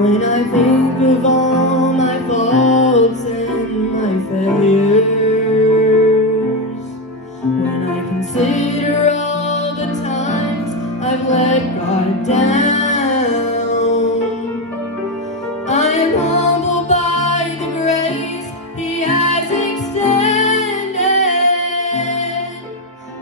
When I think of all my faults and my failures, when I consider all the times I've let God down, I am humbled by the grace He has extended.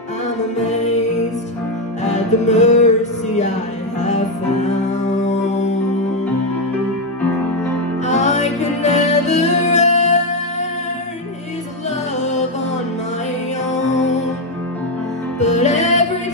I'm amazed at the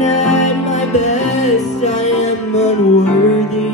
At my best, I am unworthy.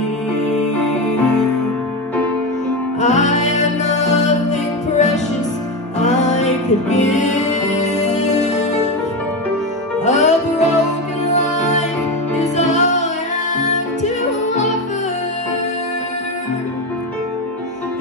I have nothing precious I could give. A broken life is all I have to offer.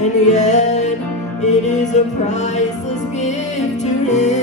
And yet, it is a priceless gift to Him.